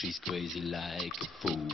She's crazy like a fool.